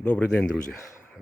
Добрий день, друзі.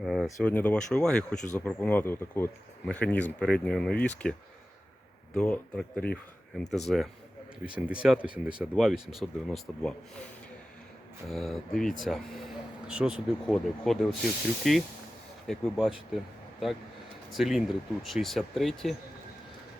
Е, Сьогодні до вашої уваги хочу запропонувати отакий от механізм передньої навіски до тракторів МТЗ 80, 82, 892. Е, Дивіться, що сюди входить? Входить оці крюки, як ви бачите. Так? Циліндри тут 63.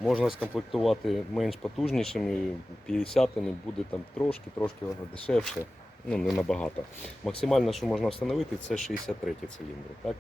Можна скомплектувати менш потужнішими, 50-ми, буде там трошки, трошки воно дешевше, ну не набагато. Максимально, що можна встановити, це 63 циліндри. Так?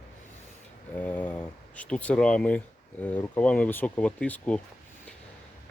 Е, Штуцерами, е, рукавами високого тиску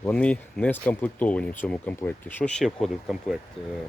вони не скомплектовані в цьому комплекті. Що ще входить в комплект? Е,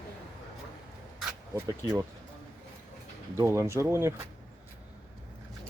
Отакі от до лонжеронів.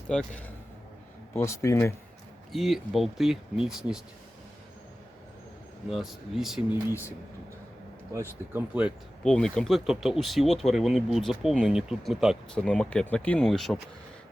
Так, пластини. І болти, міцність у нас 8,8 тут. Бачите, комплект, повний комплект, тобто усі отвори вони будуть заповнені. Тут ми так це на макет накинули, щоб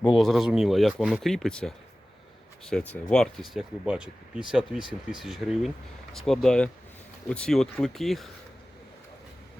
було зрозуміло, як воно кріпиться. Все це. Вартість, як ви бачите, 58 тисяч гривень складає. Оці от клики,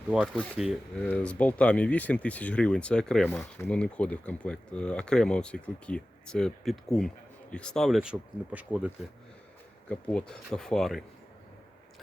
два клики е, з болтами 8 тисяч гривень, це окремо, воно не входить в комплект. Е, Окремо оці клики, це під кун. Їх ставлять, щоб не пошкодити капот та фари.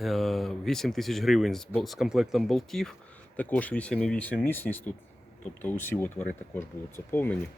Е, 8 тисяч гривень з комплектом болтів, також 8,8 міцність тут, тобто усі отвори також будуть заповнені.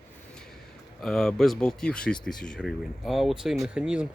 Е, Без болтів 6 тисяч гривень. А оцей механізм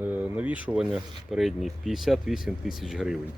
е, навішування передній 58 тисяч гривень.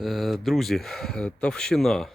Е, Друзі, е, товщина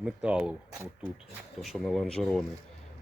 металу, отут, то що на лонжерони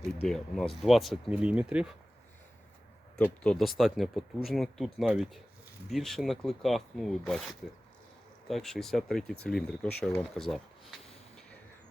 йде, у нас 20 мм. Тобто достатньо потужно. Тут навіть більше на кликах, ну ви бачите. Так, 63 циліндри, то що я вам казав.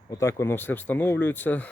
Отак воно все встановлюється.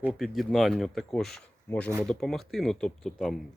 По під'єднанню також можемо допомогти, ну тобто там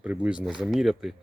приблизно заміряти,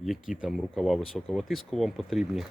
які там рукава високого тиску вам потрібні,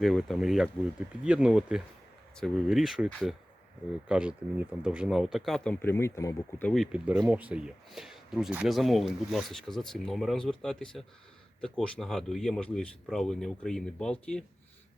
де ви там і як будете під'єднувати. Це ви вирішуєте. Е, Кажете мені там довжина отака, там прямий там або кутовий, підберемо, все є. Друзі, для замовлень, будь ласка, за цим номером звертайтеся. Також нагадую, є можливість відправлення України Балтії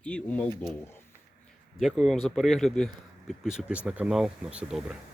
і у Молдову. Дякую вам за перегляди. Підписуйтесь на канал. На все добре.